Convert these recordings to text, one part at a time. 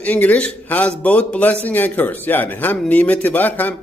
English has both blessing and curse. Yani hem nimeti var hem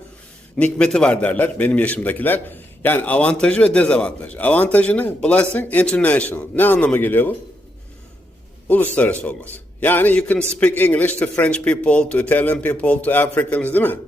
nikmeti var derler benim yaşımdakiler. Yani avantajı ve dezavantajı. Avantajını blessing international. Ne anlama geliyor bu? Uluslararası olması. Yani you can speak English to French people, to Italian people, to Africans değil mi?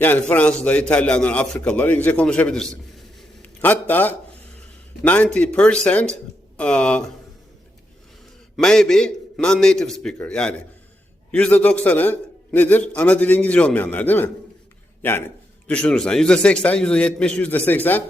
Yani Fransızlar, İtalyanlar, Afrikalılar İngilizce konuşabilirsin. Hatta 90% uh, maybe non-native speaker yani %90'ı nedir? Ana dili İngilizce olmayanlar değil mi? Yani düşünürsen %80, %70, %80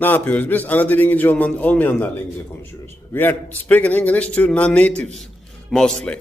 ne yapıyoruz biz? Ana dili İngilizce olmayanlarla İngilizce konuşuyoruz. We are speaking English to non-natives mostly.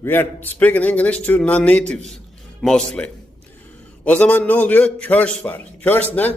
We are speaking English to non-natives mostly. O zaman ne oluyor? Curse var. Curse ne?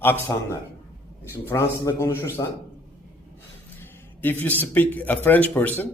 Aksanlar. Şimdi Fransızca konuşursan if you speak a French person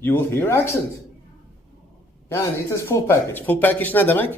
you will hear accent. Yani it is full package. Full package ne demek?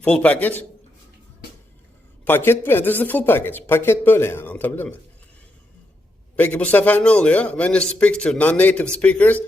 Full package Paket mi? This is a full package. Paket böyle yani anlatabildim mi? Peki bu sefer ne oluyor? When you speak to non-native speakers,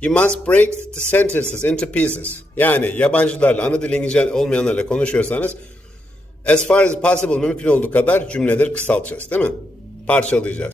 you must break the sentences into pieces. Yani yabancılarla, ana dili İngilizce olmayanlarla konuşuyorsanız as far as possible mümkün olduğu kadar cümleleri kısaltacağız değil mi? Parçalayacağız.